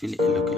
affiliate lo que